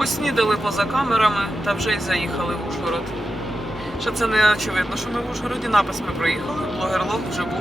Поснідали поза камерами та вже й заїхали в Ужгород. Що це не очевидно, що ми в Ужгороді. Напис ми проїхали, блогер-лог вже був.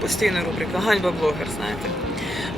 Постійна рубрика Ганьба блогер, знаєте.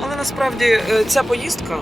Але насправді е, ця поїздка,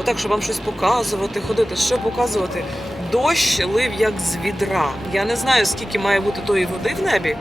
отак, щоб вам щось показувати, ходити, що показувати, дощ лив як з відра. Я не знаю, скільки має бути тої води в небі,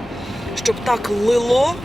щоб так лило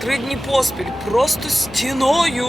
три дні поспіль, просто стіною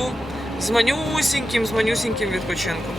з манюсіньким, з манюсіньким відпочинком.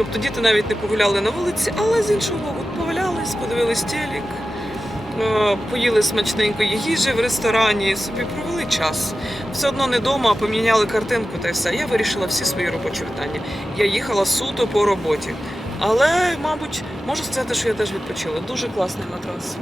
Тобто діти навіть не погуляли на вулиці, але з іншого боку погулялись, подивились телек, е, поїли смачненької їжі в ресторані, собі провели час. Все одно не вдома, поміняли картинку та все. Я вирішила всі свої робочі питання. Я їхала суто по роботі. Але, мабуть, можу сказати, що я теж відпочила. Дуже класний матрас.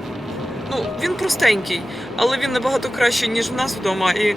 Ну, він простенький, але він набагато кращий, ніж в нас вдома. І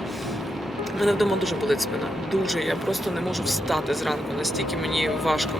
в мене вдома дуже болить спина. Дуже. Я просто не можу встати зранку, настільки мені важко.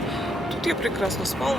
Тут я прекрасно спала.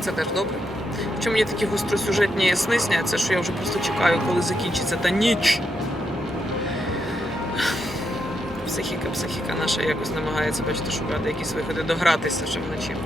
Це теж добре. Чому мені такі гостросюжетні сни сняться, що я вже просто чекаю, коли закінчиться та ніч. Психіка, психіка наша якось намагається, бачите, шукати якісь виходи, догратися ще вночі.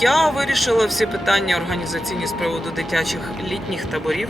Я вирішила всі питання організаційні з приводу дитячих літніх таборів.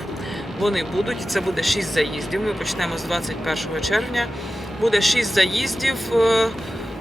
Вони будуть. Це буде 6 заїздів. Ми почнемо з 21 червня. Буде 6 заїздів. е,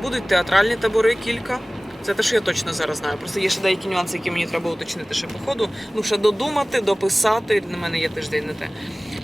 Будуть театральні табори кілька. Це те, що я точно зараз знаю. Просто є ще деякі нюанси, які мені треба уточнити ще по ходу. Ну, ще додумати, дописати. На мене є тиждень на те.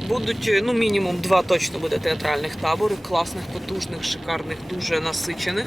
Будуть ну мінімум два точно буде театральних табори, класних, потужних, шикарних, дуже насичених.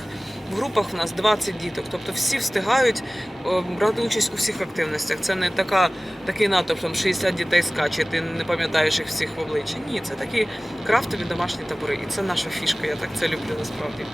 В групах в нас 20 діток, тобто всі встигають е, брати участь у всіх активностях. Це не така такий натовп, там 60 дітей скаче, ти не пам'ятаєш їх всіх в обличчя. Ні, це такі крафтові домашні табори, і це наша фішка. Я так це люблю насправді.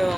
Ем,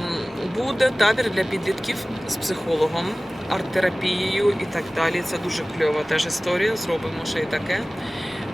Буде табір для підлітків з психологом, арт-терапією і так далі. Це дуже кльова теж історія. Зробимо ще й таке.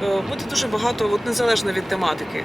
Е, Буде дуже багато, от незалежно від тематики.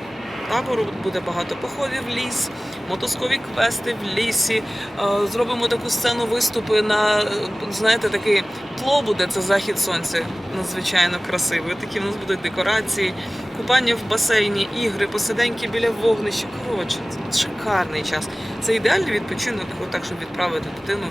Табору буде багато походів в ліс, мотоскові квести в лісі. Е, Зробимо таку сцену виступи на е, знаєте, такий тло буде це захід сонця. Надзвичайно красивий. Такі в нас будуть декорації, купання в басейні, ігри, посиденьки біля вогнища. Коротше, це шикарний час. Це ідеальний відпочинок, отак, щоб відправити дитину.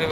е,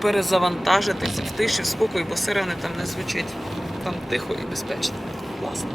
Перезавантажитися в тиші, в спокої, бо сирени там не звучить. Там тихо і безпечно. Класно.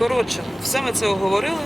Коротше, все ми це оговорили.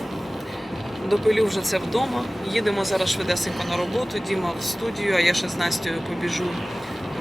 Допилю вже це вдома. Їдемо зараз швидесенько на роботу. Діма в студію, а я ще з Настю побіжу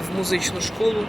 в музичну школу.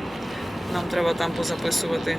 Нам треба там позаписувати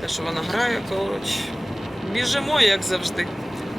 те, що вона грає. Коротше, біжимо, як завжди.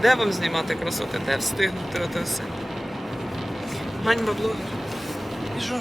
Де вам знімати красоти, де встигнути, ото все. Ганьба блогер. Біжу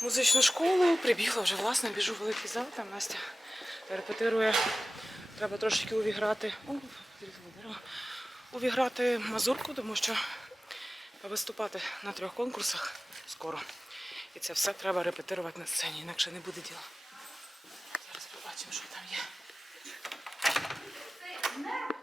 в музичну школу, прибігла вже, власне, біжу в великий зал, там Настя репетирує. Треба трошечки увіграти. Увіграти мазурку, тому що виступати на трьох конкурсах скоро. І це все треба репетирувати на сцені, інакше не буде діла. Зараз побачимо, що там є.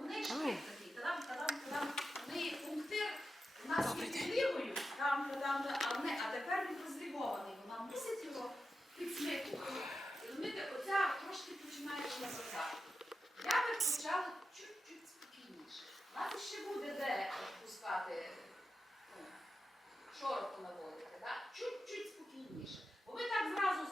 Вони йшли тоді, там, там, там, вони пунктир у нас підлігою, там, там, а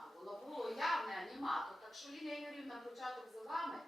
аніматор. Воно було явне аніматор. Так що Лілія Юрівна, початок за вами.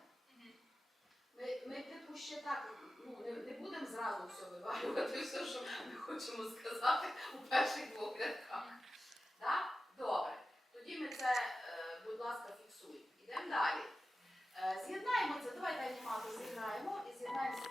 Ми, ми типу ще так ну, не, не будемо зразу все вивалювати, все, що ми хочемо сказати у перших двох рядках. Так? Добре. Тоді ми це, е, будь ласка, фіксуємо. Йдемо далі. Е, З'єднаємо це, давайте аніматор зіграємо і з'єднаємося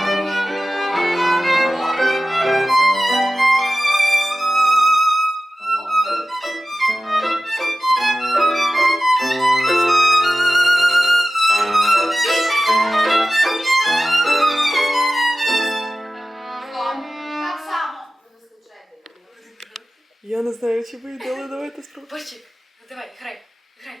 Я не знаю, чи вийде, але давайте спробуємо. Борчик, ну давай, грай, грай.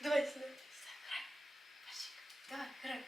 Давай сюда. Грай. Борчик, давай, грай.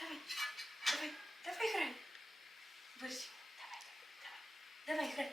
Давай, давай, давай, грай. Борчик, давай, давай, давай, грай.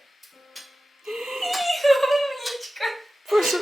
Боже,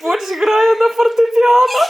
Борщ грає на фортепіано.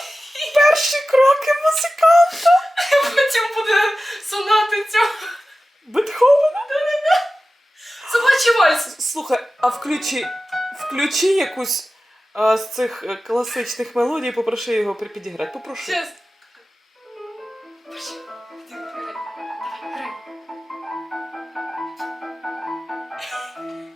Перші кроки музиканта. Потім буде сонати цього. Бетховена. Собачий вальс. Слухай, а включи, включи якусь а, з цих е, класичних мелодій, попроси його підіграти. Попрошу. Грай.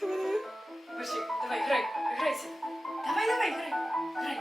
Давай, грай. Давай, грай, грайся. Давай, давай, грай, грай.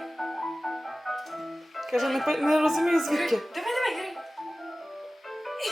Каже, не, не розумію звідки. Давай, давай, грай.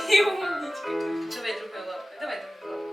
И умничка. Давай другой лапкой, давай другой лапкой.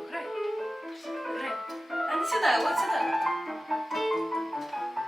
Вот сюда.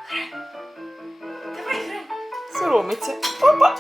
Грай. Давай, грай. Соромиться. Опа!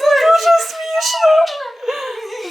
Це дуже смішно.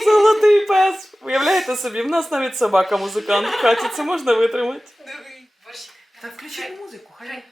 Золотий пес. Уявляєте собі, в нас навіть собака музикант в хаті. Це можна витримати. Давай. Борщик. Так включи музику, Грай.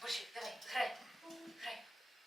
Борщик, давай, грай. Грай.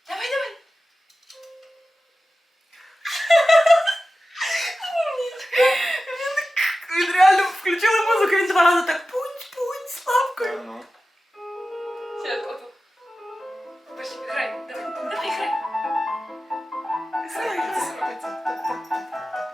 Давай, давай. Він реально включили музику, він два рази так путь, путь, слабкою. Ну, Сейчас, вот тут. Борщик, грай. Давай, давай, грай.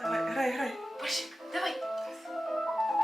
Давай, грай, грай. Борщик, давай.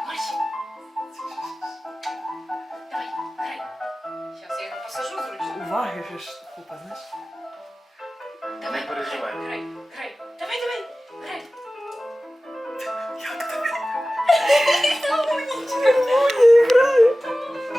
Борщик. Давай, грай. Сейчас я его посажу зручно. Уваги же ж купа, знаєш. Давай, Не переживай. Грай, грай. Давай,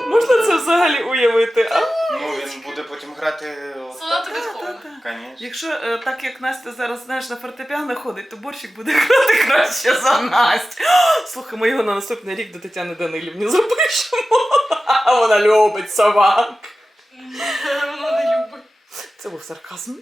Можна це взагалі уявити? А? ну він буде потім грати. Сонату так. Конечно. Якщо е, так як Настя зараз знаєш на фортепіано ходить, то борщик буде грати краще за Настю. Слухай, ми його на наступний рік до Тетяни Данилівні запишемо. Вона любить собак. Воно не любить. Це був сарказм.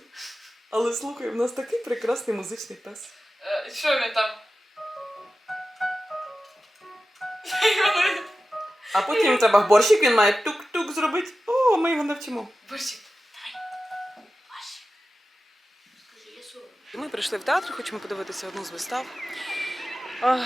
Але слухай, в нас такий прекрасний музичний пес. Е, Що він там? А потім треба борщик, він має тук-тук зробити. О, ми його навчимо. Борщик. Ми прийшли в театр, хочемо подивитися одну з вистав. Ах,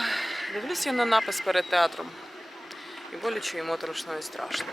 Дивлюся я на напис перед театром. І боляче, і моторошно, і страшно.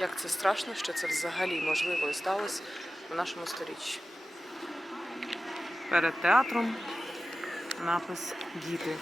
Як це страшно, що це взагалі можливо і сталося в нашому сторіччі. Перед театром напис Діти.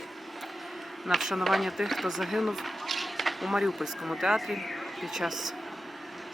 На вшанування тих, хто загинув у Маріупольському театрі під час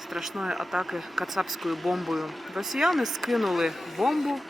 страшної атаки кацапською бомбою. Росіяни скинули бомбу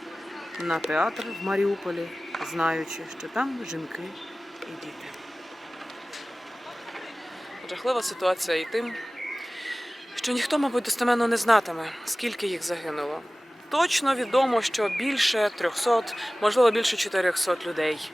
на театр в Маріуполі, знаючи, що там жінки і діти. Жахлива ситуація і тим, що ніхто, мабуть, достеменно не знатиме, скільки їх загинуло. Точно відомо, що більше 300, можливо, більше 400 людей,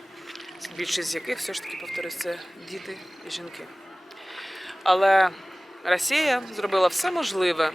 більшість з яких все ж таки повторюсь, це діти і жінки. Але Росія зробила все можливе,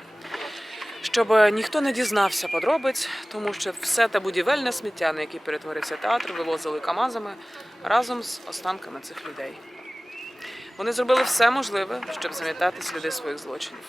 щоб ніхто не дізнався подробиць, тому що все те будівельне сміття, на яке перетворився театр, вивозили камазами разом з останками цих людей. Вони зробили все можливе, щоб замітати сліди своїх злочинів.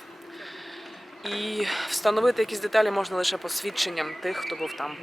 І встановити якісь деталі можна лише по свідченням тих, хто був там.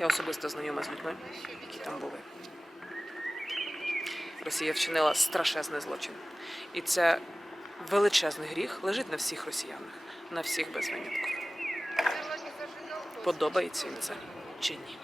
Я особисто знайома з людьми, які там були. Rosja вчинила страшезний злочин. І це величезний гріх лежить на всіх росіянах, на всіх без винятку. Подобається їм це чи ні?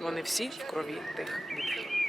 Вони всі в крові тих людей.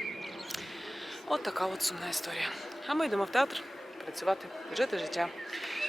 От така от сумна історія. А ми йдемо в театр працювати, жити життя,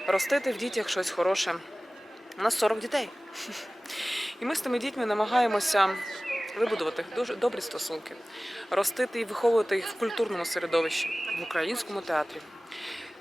ростити в дітях щось хороше. У нас 40 дітей. І ми з тими дітьми намагаємося вибудувати дуже добрі стосунки, ростити і виховувати їх в культурному середовищі, в українському театрі.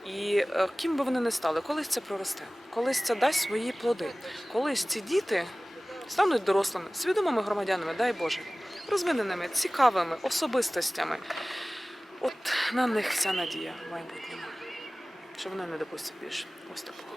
І е, ким би вони не стали, колись це проросте, колись це дасть свої плоди. Колись ці діти стануть дорослими, свідомими громадянами, дай Боже, розвиненими, цікавими особистостями. От на них вся надія в майбутньому, що вони не допустять більше ось такого.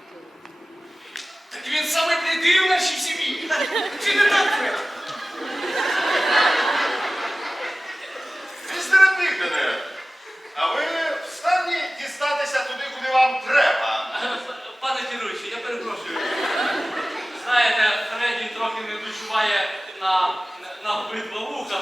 Так він саме блідий в нашій сім'ї. Чи не так, Пігдене, а ви в дістатися туди, куди вам треба? Пане керуючий, я перепрошую. Знаєте, Фредді трохи не дочуває на, на, обидва вуха.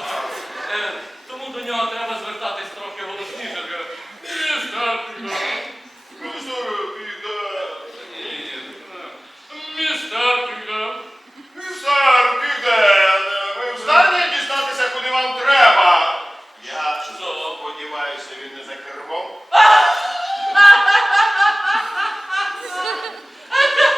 Е, тому до нього треба звертатись трохи голосніше. Е, Містер Пігден. Містер Пігден. Ні, ні, е, Містер Пігден. Містер Пігден, ви в стані дістатися, куди вам треба? Я Чудово. сподіваюся, він не за кермом.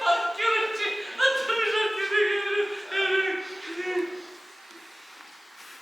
Пане керуючий, а то ви жартуєте.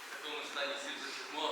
В такому стані сів за кермо.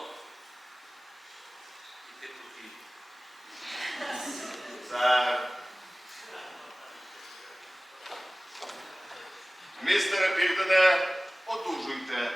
Містере Пігдене, одужуйте.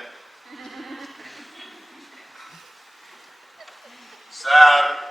Сер.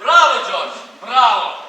Браво, Джордж! Браво!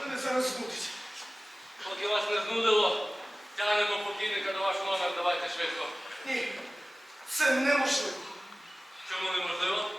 Мене зараз збудить. Поки вас не знудило, тягнемо покійника до ваш номер, давайте швидко. Ні, це неможливо. Чому неможливо?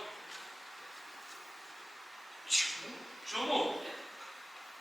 Чому? Чому?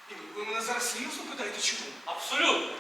Ні, Ви мене зараз серйозно питаєте, чому? Абсолютно.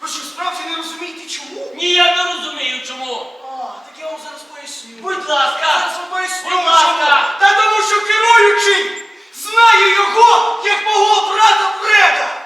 Ви що, справді не розумієте, чому? Ні, я не розумію, чому. А, так я вам зараз поясню. Будь ласка. Зараз вам поясню, Будь ласка. чому. Та тому що керуючий знає його, як мого брата Фреда.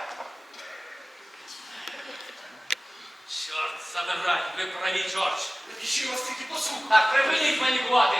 Чорт забирай, ви праві, Джордж. Ще вас тільки послухав? Так, припиніть панікувати.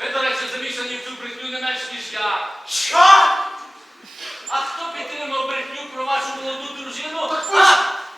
Ви, до речі, замішані в цю брехню не менш, ніж я. Що? А хто підтримав брехню про вашу молоду дружину? Так ви ж,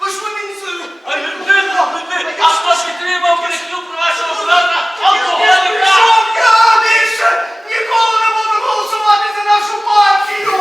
ви ж мені це... а, людина, а хто підтримав брехню про вашого брата алкоголіка? Щоб я більше ніколи не буду голосувати за нашу партію!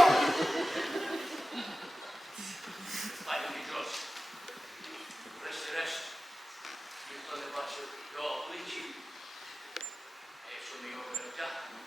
Пані Джордж, врешті-решт, ніхто не бачив його обличчя. А якщо ми його перетягнемо,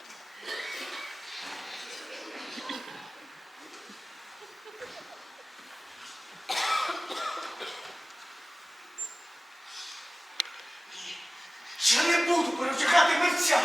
Буду перевдягати мерця!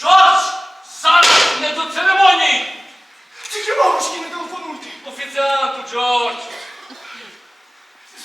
Джордж! Зараз не до церемонії! Тільки мамочки не телефонуйте! Офіціанту, Джордж!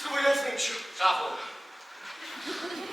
Слухай, я з ним що. Шаху,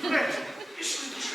Фред, пішли душу.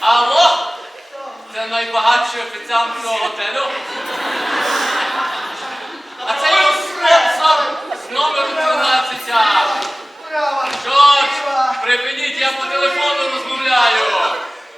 Алло? Це найбагатший офіціант цього готелю. А це його спонсор з номеру 13. Браво! Джордж, припиніть, я по телефону розмовляю.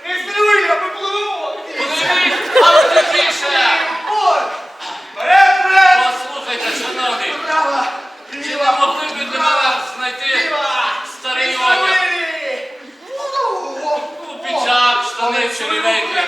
Реєструй, я попливу! Подивись, але тихіше. Вперед, Фред! Послухайте, шановний, Браво! чи не могли б для мене знайти старий одяг? Ну, штани, черевики.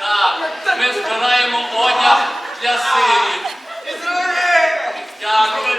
Так! Ми збираємо одяг для. Ізраїль! Дякую,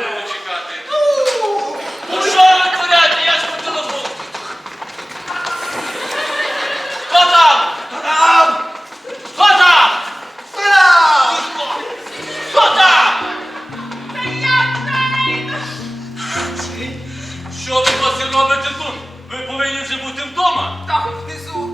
Що ви досі робите тут? Ви повинні вже бути вдома. Там внизу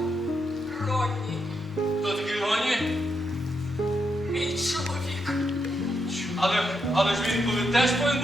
Ронні, Хто такий Гоні? мій чоловік. Але, але ж він повинен теж повинен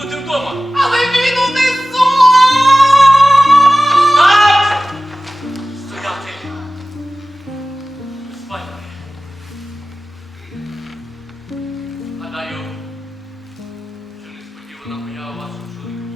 Kapıya basmış oluyor.